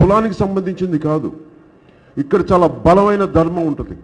కులానికి సంబంధించింది కాదు. ఇక్కడ చాలా బలమైన ధర్మం ఉంటుంది.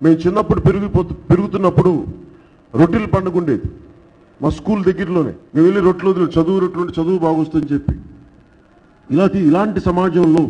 మేము చిన్నప్పుడు పెరిగిపోతు పెరుగుతున్నప్పుడు రొట్టెలు పండుగ ఉండేది. మా స్కూల్ దగ్గరలోనే. మేము వెళ్ళి రొట్టెలు వదిలి చదువు రొట్టెలు చదువు బాగొస్తుందని చెప్పి. ఇలాంటి ఇలాంటి సమాజంలో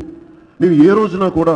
నేను ఏ రోజున కూడా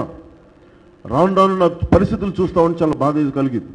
రాను రాను నా పరిస్థితులు చూస్తామని చాలా బాధ కలిగింది.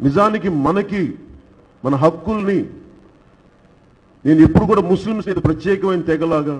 నిజానికి మనకి మన హక్కుల్ని నేను ఎప్పుడు కూడా ముస్లిమ్స్ ప్రత్యేకమైన తెగలాగా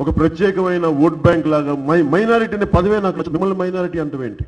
ఒక ప్రత్యేకమైన ఓట్ బ్యాంక్ లాగా మై మైనారిటీ అనే పదవే నాకు మిమ్మల్ని మైనారిటీ అంటవేంటి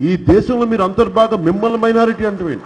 ఈ దేశంలో మీరు అంతర్భాగం మిమ్మల్ని మైనారిటీ అంటవేంటి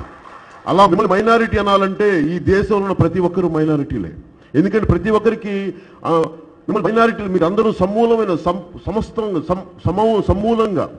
అలా మిమ్మల్ని మైనారిటీ అనాలంటే ఈ దేశంలో ఉన్న ప్రతి ఒక్కరూ మైనారిటీలే. ఎందుకంటే ప్రతి ఒక్కరికి మిమ్మల్ని మైనారిటీలు మీరు అందరూ సమూలమైన సం- సమస్తంగా సమూ సమూలంగా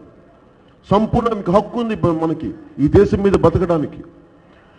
సంపూర్ణ మీకు హక్కు ఉంది మనకి ఈ దేశం మీద బతకడానికి.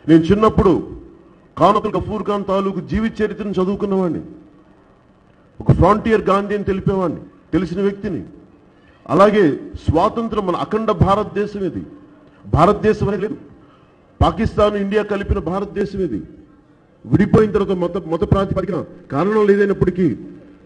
నేను చిన్నప్పుడు కానతుల్ గఫూర్ ఖాన్ తాలూకు జీవిత చరిత్రను చదువుకున్నవాడిని. ఒక ఫ్రాంటియర్ గాంధీ అని తెలిపేవాడిని తెలిసిన వ్యక్తిని. అలాగే స్వాతంత్రం మన అఖండ భారతదేశం ఇది. భారతదేశం అనేది లేదు. పాకిస్తాన్ ఇండియా కలిపిన భారతదేశం ఇది. విడిపోయిన తర్వాత మత మత ప్రాతిపదికన కారణం లేదైనప్పటికీ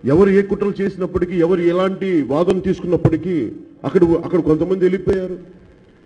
ఎవరు ఏ కుట్రలు చేసినప్పటికీ ఎవరు ఎలాంటి వాదం తీసుకున్నప్పటికీ అక్కడ అక్కడ కొంతమంది వెళ్ళిపోయారు.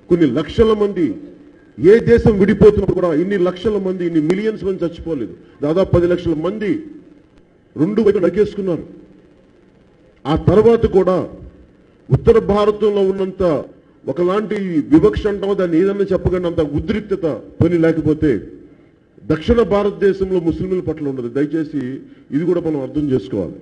కొన్ని లక్షల మంది ఏ దేశం విడిపోతున్నప్పుడు కూడా ఇన్ని లక్షల మంది ఇన్ని మిలియన్స్ మంది చచ్చిపోలేదు. దాదాపు పది లక్షల మంది రెండు వైపు నరికేసుకున్నారు. ఆ తర్వాత కూడా ఉత్తర భారతంలో ఉన్నంత ఒకలాంటి వివక్ష అంటాం దాన్ని ఏదన్నా చెప్పగలను అంత ఉద్రిక్తత పని లేకపోతే దక్షిణ భారతదేశంలో ముస్లింల పట్ల ఉండదు దయచేసి ఇది కూడా మనం అర్థం చేసుకోవాలి.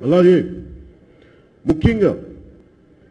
అలాగే ముఖ్యంగా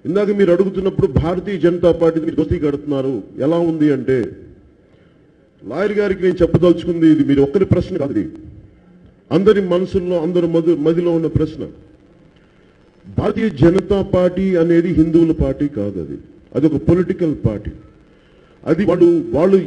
ఇందాక మీరు అడుగుతున్నప్పుడు భారతీయ జనతా పార్టీ మీరు దోస్తీ కడుతున్నారు. ఎలా ఉంది అంటే లాయర్ గారికి నేను చెప్పదలుచుకుంది ఇది మీరు ఒక్కరి ప్రశ్న కాదు అందరి మనసుల్లో అందరి మధు మదిలో ఉన్న ప్రశ్న. భారతీయ జనతా పార్టీ అనేది హిందువుల పార్టీ కాదు అది. అది ఒక పొలిటికల్ పార్టీ. అది వాళ్ళు వాళ్ళు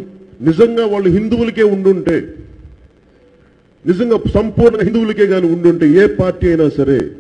నిజంగా వాళ్ళు హిందువులకే ఉండుంటే నిజంగా సంపూర్ణ హిందువులకే కానీ ఉండుంటే ఏ పార్టీ అయినా సరే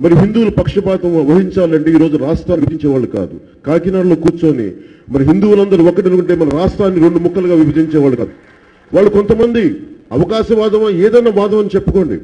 మరి హిందువుల పక్షపాతం వహించాలంటే ఈ రోజు రాష్ట్రాన్ని విభజించేవాళ్ళు కాదు. కాకినాడలో కూర్చొని మరి హిందువులందరూ ఒకటి ఉంటే మన రాష్ట్రాన్ని రెండు ముక్కలుగా విభజించేవాళ్ళు కాదు. వాళ్ళు కొంతమంది అవకాశవాదం ఏదైనా వాదం అని చెప్పుకోండి.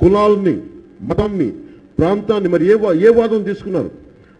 కులాలని మతాన్ని ప్రాంతాన్ని మరి ఏ వా- ఏ వాదం తీసుకున్నారు?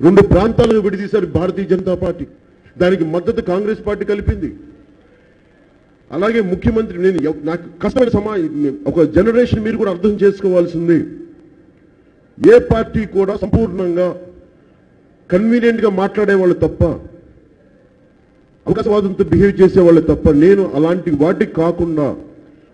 రెండు ప్రాంతాలను విడిదీశారు భారతీయ జనతా పార్టీ. దానికి మద్దతు కాంగ్రెస్ పార్టీ కలిపింది. అలాగే ముఖ్యమంత్రి నేను నాకు కష్టమైన సమా ఒక జనరేషన్ మీరు కూడా అర్థం చేసుకోవాల్సింది. ఏ పార్టీ కూడా సంపూర్ణంగా కన్వీనియంట్గా మాట్లాడేవాళ్ళు తప్ప అవకాశవాదంతో బిహేవ్ చేసేవాళ్ళు తప్ప నేను అలాంటి వాటికి కాకుండా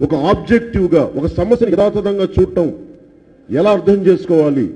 ఒక ఆబ్జెక్టివ్గా ఒక సమస్యను యథాతథంగా చూడటం ఎలా అర్థం చేసుకోవాలి?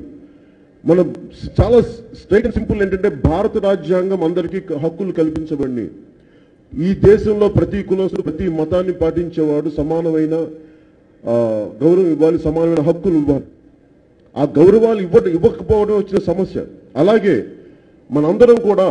మనం చాలా స్ట్రైట్ అండ్ సింపుల్ ఏంటంటే భారత రాజ్యాంగం అందరికీ హక్కులు కల్పించబడి ఈ దేశంలో ప్రతి కులస్తులు ప్రతి మతాన్ని పాటించేవాడు సమానమైన గౌరవం ఇవ్వాలి సమానమైన హక్కులు ఇవ్వాలి. ఆ గౌరవాలు ఇవ్వ ఇవ్వకపోవడం వచ్చిన సమస్య. అలాగే మనందరం కూడా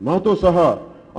నాతో సహా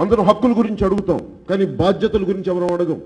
అందరం హక్కుల గురించి అడుగుతాం కానీ బాధ్యతల గురించి ఎవరం అడగం.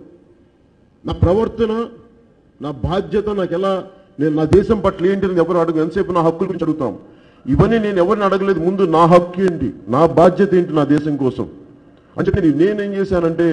నా ప్రవర్తన నా బాధ్యత నాకు ఎలా నేను నా దేశం పట్ల ఏంటి అని ఎవరు అడుగు ఎంతసేపు నా హక్కుల గురించి అడుగుతాం? ఇవన్నీ నేను ఎవరిని అడగలేదు. ముందు నా హక్కు ఏంటి? నా బాధ్యత ఏంటి నా దేశం కోసం? అని చెప్పి నేనేం చేశానంటే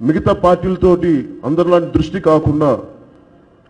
మిగతా పార్టీలతోటి అందరిలాంటి దృష్టి కాకుండా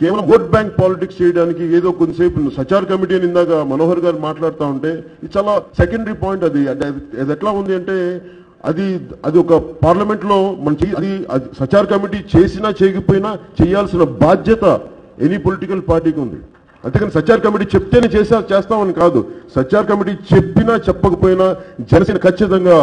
కేవలం ఓట్ బ్యాంక్ పాలిటిక్స్ చేయడానికి ఏదో కొంతసేపు సచార్ కమిటీ అని ఇందాక మనోహర్ గారు మాట్లాడుతూ ఉంటే ఇది చాలా సెకండరీ పాయింట్ అది. అంటే అది అది ఎట్లా ఉంది అంటే అది అది ఒక పార్లమెంట్లో మన అది అది సచార్ కమిటీ చేసినా చేయకపోయినా చేయాల్సిన బాధ్యత ఎనీ పొలిటికల్ పార్టీకి ఉంది. అంతేకాని సచార్ కమిటీ చెప్తేనే చేసా చేస్తామని కాదు. సచార్ కమిటీ చెప్పినా చెప్పకపోయినా జనసేన ఖచ్చితంగా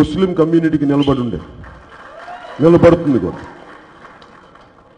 ముస్లిం కమ్యూనిటీకి నిలబడి ఉండే నిలబడుతుంది కూడా.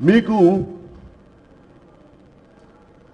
మీకు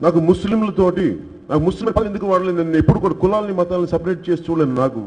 నాకు ముస్లింలతోటి నాకు ముస్లిం ఎందుకు వాడలేదు? నేను ఎప్పుడు కూడా కులాలని మతాలను సపరేట్ చేసి చూడలేను నాకు.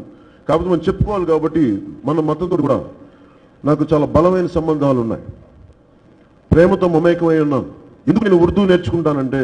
కాకపోతే మనం చెప్పుకోవాలి కాబట్టి మన మతంతో కూడా నాకు చాలా బలమైన సంబంధాలు ఉన్నాయి. ప్రేమతో మమేకమై ఉన్నాను. ఎందుకు నేను ఉర్దూ నేర్చుకుంటానంటే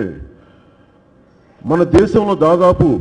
మన దేశంలో దాదాపు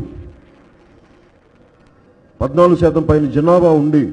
పద్నాలుగు శాతం పైన జనాభా ఉండి